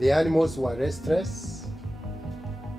The animals were restless,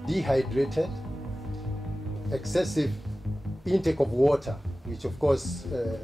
dehydrated, excessive intake of water, which of course uh,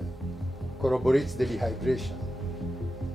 corroborates the dehydration.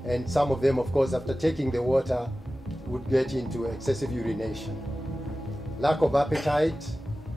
And some of them, of course, after taking the water, would get into excessive urination. Lack of appetite,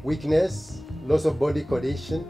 weakness, loss of body condition,